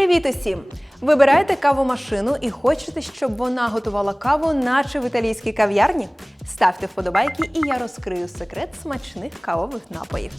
Привіт усім! Вибираєте кавомашину і хочете, щоб вона готувала каву, наче в італійській кав'ярні? Ставте вподобайки, і я розкрию секрет смачних кавових напоїв.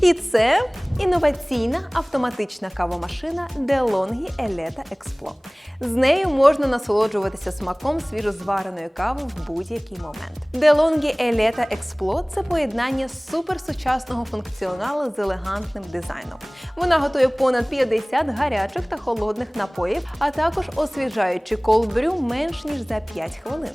І це інноваційна автоматична кавомашина DeLonghi Eleta Explo. З нею можна насолоджуватися смаком свіжозвареної кави в будь-який момент. DeLonghi Eleta Explo – це поєднання суперсучасного функціоналу з елегантним дизайном. Вона готує понад 50 гарячих та холодних напоїв, а також освіжаючи колбрю менш ніж за 5 хвилин.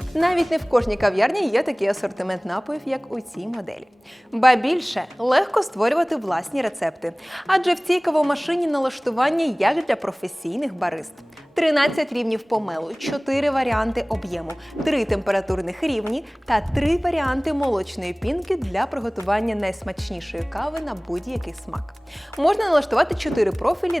Навіть не в кожній кав'ярні є такий асортимент напоїв, як у цій моделі. Ба більше легко створювати власні рецепти, адже в цій кавомашині налаштування як для професійних барист. 13 рівнів помелу, 4 варіанти об'єму, 3 температурних рівні та 3 варіанти молочної пінки для приготування найсмачнішої кави на будь-який смак. Можна налаштувати 4 профілі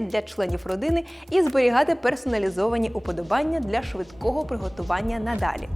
для членів родини і зберігати персоналізовані уподобання для швидкого приготування надалі.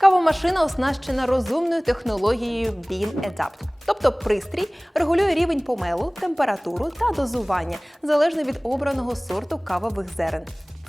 Кавомашина оснащена розумною технологією Bean Adapt. Тобто пристрій регулює рівень помелу, температуру та дозування залежно від обраного сорту кавових зерен.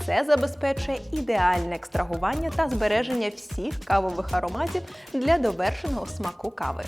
Це забезпечує ідеальне екстрагування та збереження всіх кавових ароматів для довершеного смаку кави.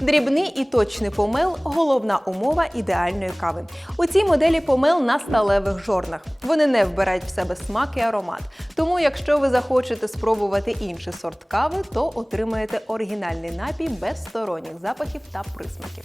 Дрібний і точний помел головна умова ідеальної кави. У цій моделі помел на сталевих жорнах. Вони не вбирають в себе смак і аромат. Тому, якщо ви захочете спробувати інший сорт кави, то отримаєте оригінальний напій без сторонніх запахів та присмаків.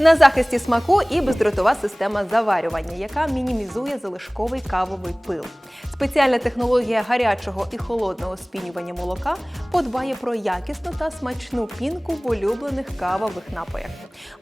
На захисті смаку і бездротова система заварювання, яка мінімізує залишковий кавовий пил. Спеціальна технологія гарячого і холодного спінювання молока подбає про якісну та смачну пінку в улюблених кавових напоях.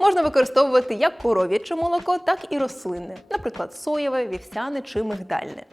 Можна використовувати як коров'яче молоко, так і рослинне, наприклад, соєве, вівсяне чи мигдальне.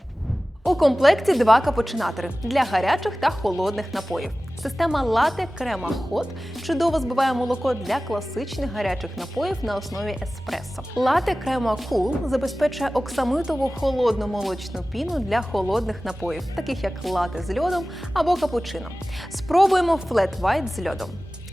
У комплекті два капучинатори для гарячих та холодних напоїв. Система лате крема хот чудово збиває молоко для класичних гарячих напоїв на основі еспресо. Лате крема кул забезпечує оксамитову холодну молочну піну для холодних напоїв, таких як лате з льодом або капучино. Спробуємо флет вайт з льодом.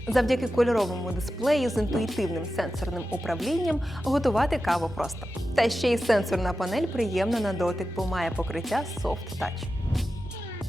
Завдяки кольоровому дисплею з інтуїтивним сенсорним управлінням готувати каву просто. Та ще й сенсорна панель приємна на дотик, бо має покриття Soft Touch.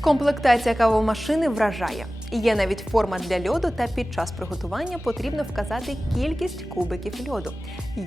Комплектація кавомашини вражає. Є навіть форма для льоду, та під час приготування потрібно вказати кількість кубиків льоду.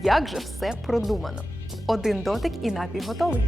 Як же все продумано? Один дотик і напій готовий.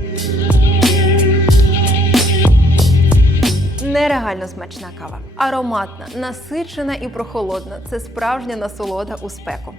Нереально смачна кава. Ароматна, насичена і прохолодна. Це справжня насолода у спеку.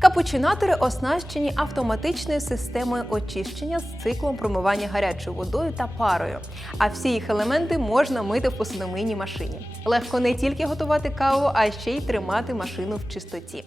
Капучинатори оснащені автоматичною системою очищення з циклом промивання гарячою водою та парою. А всі їх елементи можна мити в посудомийній машині. Легко не тільки готувати каву, а ще й тримати машину в чистоті.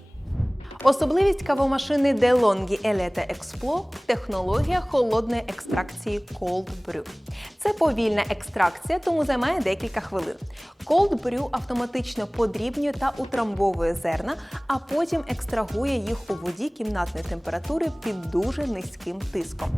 Особливість кавомашини DeLonghi Eleta Explo – технологія холодної екстракції Cold Brew. Це повільна екстракція, тому займає декілька хвилин. Cold Brew автоматично подрібнює та утрамбовує зерна, а потім екстрагує їх у воді кімнатної температури під дуже низьким тиском.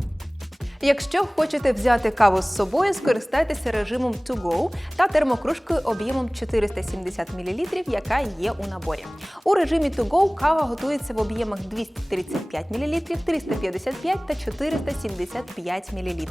Якщо хочете взяти каву з собою, скористайтеся режимом To Go та термокружкою об'ємом 470 мл, яка є у наборі. У режимі To Go кава готується в об'ємах 235 мл, 355 та 475 мл.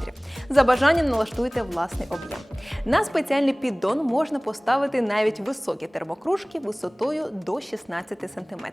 За бажанням налаштуйте власний об'єм. На спеціальний піддон можна поставити навіть високі термокружки висотою до 16 см.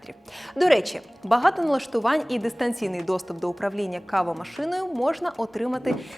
До речі, багато налаштувань і дистанційний доступ до управління кавомашиною можна отримати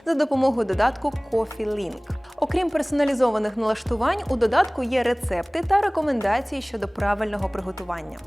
за допомогою додатку Coffee Link. Окрім персоналізованих налаштувань, у додатку є рецепти та рекомендації щодо правильного приготування.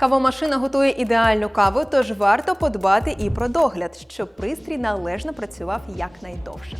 Кавомашина готує ідеальну каву, тож варто подбати і про догляд, щоб пристрій належно працював якнайдовше.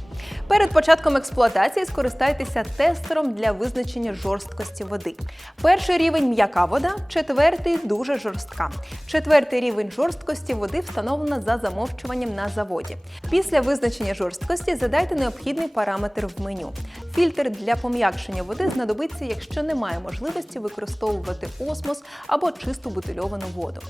Перед початком експлуатації скористайтеся тестером для визначення жорсткості води. Перший рівень м'яка вода, четвертий дуже жорстка. Четвертий рівень жорсткості води встановлено за замовчуванням на заводі. Після визначення жорсткості задайте необхідний параметр в меню. Фільтр для пом'якшення води знадобиться, якщо немає можливості використовувати осмос або чисту бутильовану воду.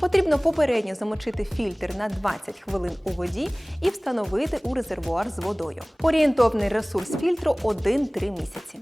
Потрібно попередньо замочити фільтр на 20 хвилин у воді і встановити у резервуар з водою. Орієнтовний ресурс фільтру 1-3 місяці.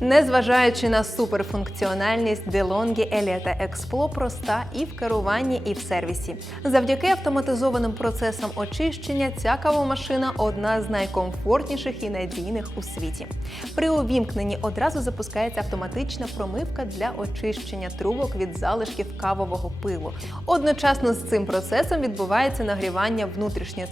Незважаючи на суперфункціональність, DeLonghi Eleta Explo проста і в керуванні, і в сервісі. Завдяки автоматизованим процесам очищення ця кавомашина одна з найкомфортніших і надійних у світі. При увімкненні одразу запускається автоматична промивка для очищення трубок від залишків кавового пилу. Одночасно з цим процесом відбувається нагрівання внутрішньої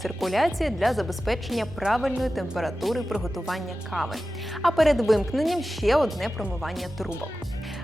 циркуляції для забезпечення правильної температури приготування кави. А перед вимкненням ще одне промивання трубок.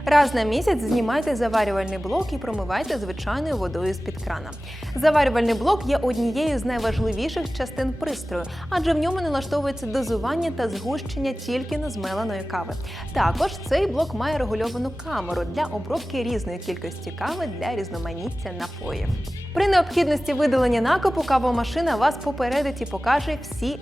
Раз на місяць знімайте заварювальний блок і промивайте звичайною водою з-під крана. Заварювальний блок є однією з найважливіших частин пристрою, адже в ньому налаштовується дозування та згущення тільки незмеленої кави. Також цей блок має регульовану камеру для обробки різної кількості кави для різноманіття напоїв. При необхідності видалення накопу кавомашина вас попередить і покаже всі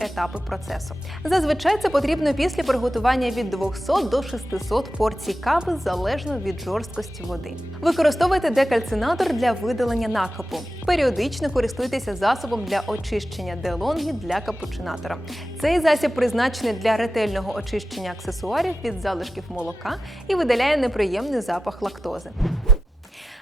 етапи процесу. Зазвичай це потрібно після приготування від 200 до 600 порцій кави залежно від жорсткості води. Використовуйте декальцинатор для видалення накопу. Періодично користуйтеся засобом для очищення делонги для капучинатора. Цей засіб призначений для ретельного очищення аксесуарів від залишків молока і видаляє неприємний запах лактози.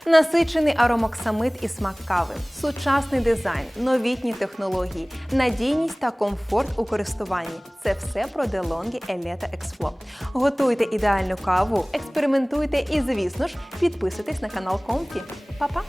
Насичений аромоксамит і смак кави, сучасний дизайн, новітні технології, надійність та комфорт у користуванні це все про DeLonghi Eleta Explo. Готуйте ідеальну каву, експериментуйте і, звісно ж, підписуйтесь на канал Комфі. Па-па!